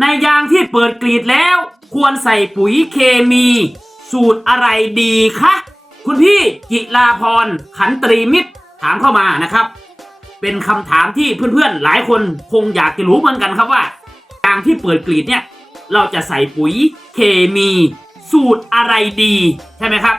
ในยางที่เปิดกรีดแล้ว ควรใส่ปุ๋ยเคมี สูตรอะไรดีคะคุณพี่จิลาพรขันตรีมิตรถามเข้ามานะครับ เป็นคำถามที่เพื่อนๆ หลายคนคงอยากจะรู้เหมือนกันครับว่ายางที่เปิดกรีดเนี่ย เราจะใส่ปุ๋ยเคมี สูตรอะไรดีใช่ไหมครับ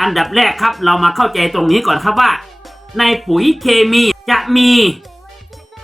อันดับแรกครับเรามาเข้าใจตรงนี้ก่อนครับว่า ในปุ๋ยเคมีจะมี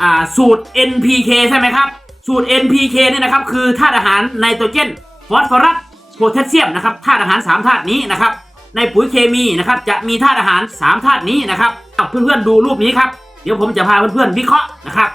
อ่าสูตร NPK ใช่ไหมครับ สูตร NPK เนี่ยนะครับคือธาตุอาหารไนโตรเจนฟอสฟอรัสโพแทสเซียมนะครับธาตุอาหาร3ธาตุนี้นะครับในปุ๋ยเคมีนะครับจะมีธาตุอาหาร3ธาตุนี้นะครับเอาเพื่อนๆดูรูปนี้ครับเดี๋ยวผมจะพาเพื่อนๆวิเคราะห์นะครับ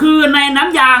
คือในน้ำยาง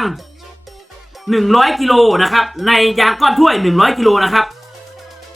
100กิโลนะครับในยางก้อนถ้วย 100กิโลนะครับ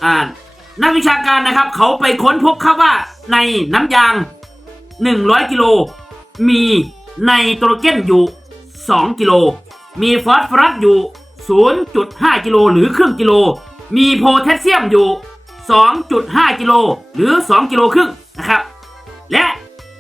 อ่านักวิชาการนะครับ เขาไปค้นพบครับว่าในน้ำยาง 100กิโลมีไนโตรเจนอยู่ 2กิโล มีฟอสฟอรัสอยู่ 0.5 กิโลหรือครึ่งกิโล มีโพแทสเซียมอยู่ 2.5 กิโลหรือ 2 กิโลครึ่งนะครับ และ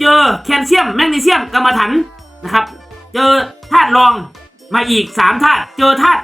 เจอแคลเซียมแมกนีเซียมกรรมะถันนะครับ เจอธาตุรองมาอีก3ธาตุ เจอธาตุ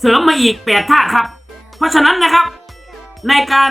เสริมมาอีก8ธาตุครับ เพราะฉะนั้นนะครับ ในการ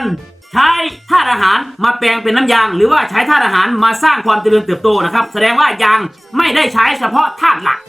ใช้ธาตุอาหารมาแปลงเป็นน้ำยาง หรือว่าใช้ธาตุอาหารมาสร้างความเจริญเติบโตนะครับ แสดงว่ายางไม่ได้ใช้เฉพาะธาตุหลัก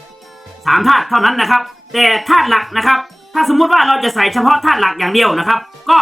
สามธาตุเท่านั้นนะครับ แต่ธาตุหลักนะครับ ถ้าสมมุติว่าเราจะใส่เฉพาะธาตุหลักอย่างเดียวนะครับ ก็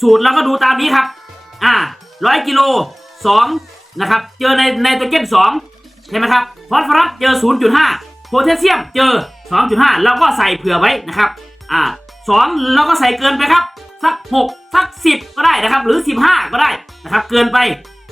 สูตรเราก็ดูตามนี้ครับ อ่าร้อยกิโลสองนะครับ เจอในในตัวเจนสองใช่ไหมครับฟอสฟอรัสเจอ 0.5 โพแทสเซียมเจอ 2.5 เราก็ใส่เผื่อไว้นะครับ อ่าสองเราก็ใส่เกินไปครับ สัก 6 สัก 10 ก็ได้นะครับ หรือ 15 ก็ได้นะครับ เกินไป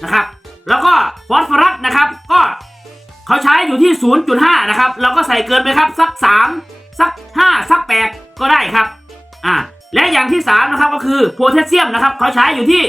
นะครับ แล้วก็ฟอสฟอรัสนะครับ ก็ เขาใช้อยู่ที่ 0.5 นะครับ เราก็ใส่เกินไปครับ สัก 3 สัก 5 สัก 8 ก็ได้ครับ อ่า และอย่างที่ 3 นะครับก็คือโพแทสเซียมนะครับ เขาใช้อยู่ที่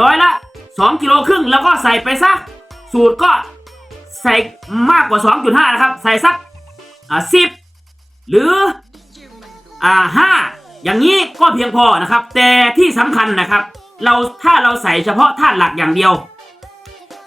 ร้อยละ 2 กิโลครึ่ง แล้วก็ใส่ไปสัก สูตรก็ใส่มากกว่า 2.5 นะครับ ใส่สัก อ่า10หรือ อ่าห้าอย่างนี้ก็เพียงพอนะครับ แต่ที่สำคัญนะครับ เราถ้าเราใส่เฉพาะธาตุหลักอย่างเดียว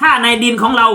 ถ้าในดินของเรา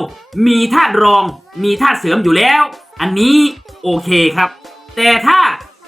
มีธาตุรองมีธาตุเสริมอยู่แล้ว อันนี้โอเคครับ แต่ถ้า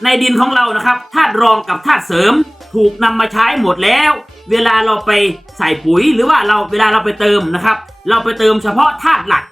ในดินของเรานะครับธาตุรองกับธาตุเสริมถูกนำมาใช้หมดแล้ว เวลาเราไปใส่ปุ๋ยหรือว่าเราเวลาเราไปเติมนะครับ เราไปเติมเฉพาะธาตุหลัก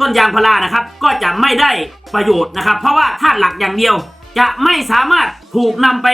ต้นยางพารานะครับ ก็จะไม่ได้ประโยชน์นะครับ เพราะว่าธาตุหลักอย่างเดียว จะไม่สามารถถูกนำไป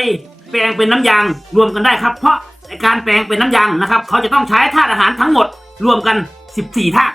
แปลงเป็นน้ำยางรวมกันได้ครับ เพราะการแปลงเป็นน้ำยางนะครับ เขาจะต้องใช้ธาตุอาหารทั้งหมดรวมกัน 14ธาตุ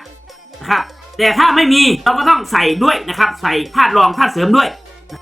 นะครับแต่ถ้าไม่มีเราก็ต้องใส่ด้วยนะครับ ใส่ธาตุรองธาตุเสริมด้วย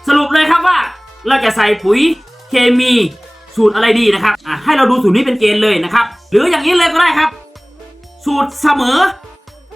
สรุปเลยครับว่าเราจะใส่ปุ๋ยเคมีสูตรอะไรดีนะครับอะให้เราดูสูตรนี้เป็นเกณฑ์เลยนะครับ หรืออย่างนี้เลยก็ได้ครับ สูตรเสมอ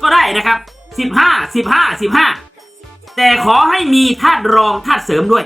ก็ได้นะครับ 15 15 15 แต่ขอให้มีธาตุรองธาตุเสริมด้วย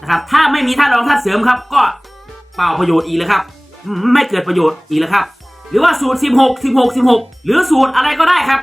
นะครับ ถ้าไม่มีธาตุรองธาตุเสริมครับ ก็เปล่าประโยชน์อีกแล้วครับ ไม่เกิดประโยชน์อีกแล้วครับ หรือว่าสูตร 16 16 16 หรือสูตรอะไรก็ได้ครับ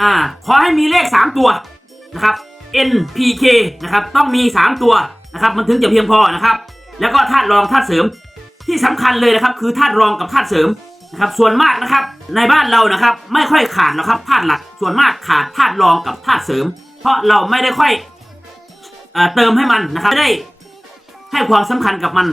อ่า ขอให้มีเลข 3 ตัวนะครับ NPK นะครับ ต้องมี 3 ตัวนะครับ มันถึงจะเพียงพอนะครับ แล้วก็ธาตุรองธาตุเสริม ที่สำคัญเลยนะครับ คือธาตุรองกับธาตุเสริมนะครับ ส่วนมากนะครับ ในบ้านเรานะครับ ไม่ค่อยขาดหรอกครับธาตุหลัก ส่วนมากขาดธาตุรองกับธาตุเสริม เพราะเราไม่ได้ค่อยเอเติมให้มันนะครับ ไม่ได้ให้ความสำคัญกับมัน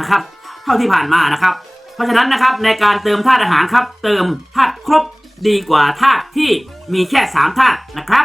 นะครับ เท่าที่ผ่านมานะครับ เพราะฉะนั้นนะครับในการเติมธาตุอาหารครับเติมธาตุครบดีกว่าธาตุที่มีแค่3ธาตุนะครับ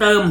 เติม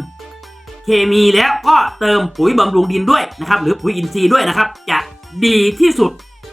เคมีแล้วก็เติมปุ๋ยบำรุงดินด้วยนะครับ หรือปุ๋ยอินทรีย์ด้วยนะครับ จะดีที่สุด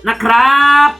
นะครับ